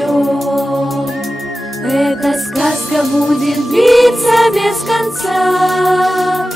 дождем Эта сказка будет длиться без конца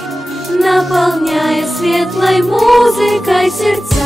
Наполняя светлой музыкой сердца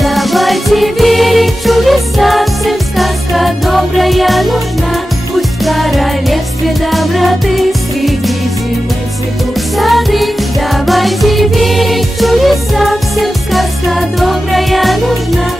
Давайте верить в чудеса, всем сказка добрая нужна. Пусть в королевстве доброты среди зимы цветут сады. Давайте верить в чудеса, всем сказка добрая нужна.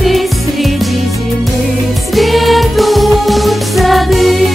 Доброты среди зимы цветут сады.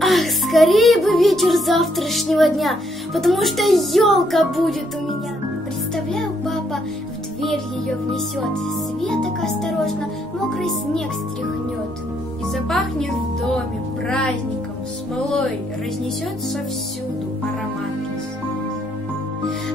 Ах, скорее бы вечер завтрашнего дня, потому что елка будет у меня. Дверь ее внесет, светок осторожно, мокрый снег стряхнет. И запахнет в доме праздником, смолой, разнесется всюду аромат.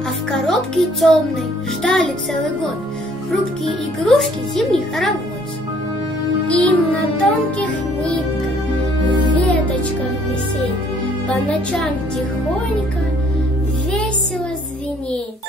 А в коробке темной ждали целый год хрупкие игрушки зимний хоровод. Им на тонких нитках, веточках висеть, по ночам тихонько весело звенеть.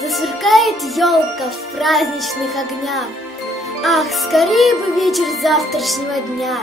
Засверкает елка в праздничных огнях. Ах, скорее бы вечер завтрашнего дня.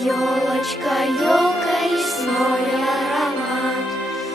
Елочка, елка, лесной аромат,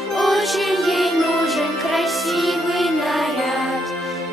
Очень ей нужен красивый наряд.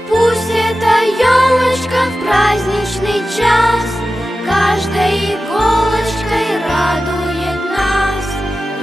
Пусть эта елочка в праздничный час Каждой иголочкой радует нас,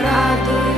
радует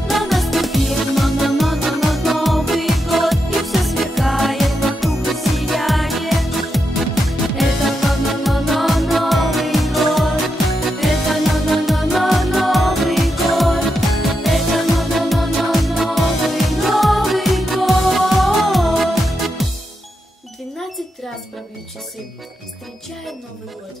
улице, встречая Новый год.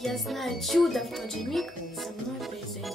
Я знаю, чудо в тот же миг со мной произойдет.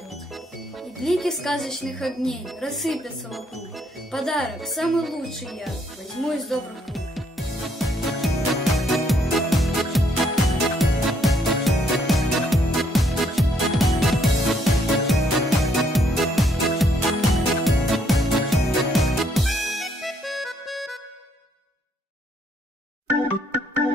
И блики сказочных огней рассыпятся вокруг. Подарок самый лучший я возьму из добрых рук.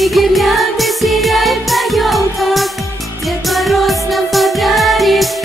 И гирлянды сияют на елках Дед Мороз нам подарит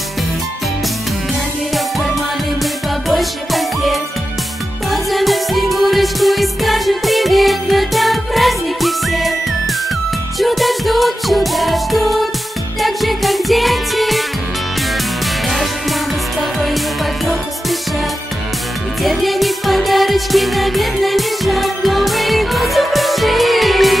подарочки, наверное, лежат Новый год закружит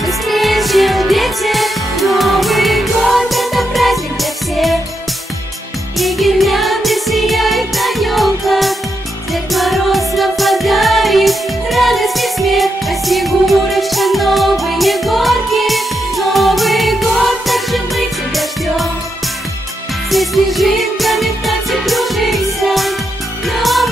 Быстрее, чем ветер Новый год — это праздник для всех. И гирлянды сияют на елках Дед Мороз нам подарит радость и смех. А Снегурочка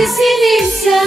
повеселимся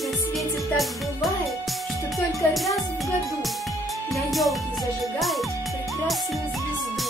На свете так бывает, что только раз в году На елке зажигают прекрасную звезду.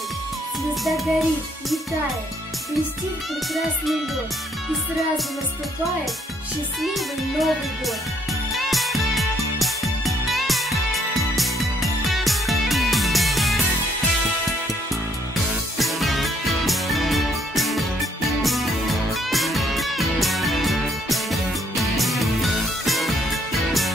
Звезда горит, не тает, блестит прекрасный год, И сразу наступает счастливый Новый год.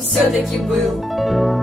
Все-таки был.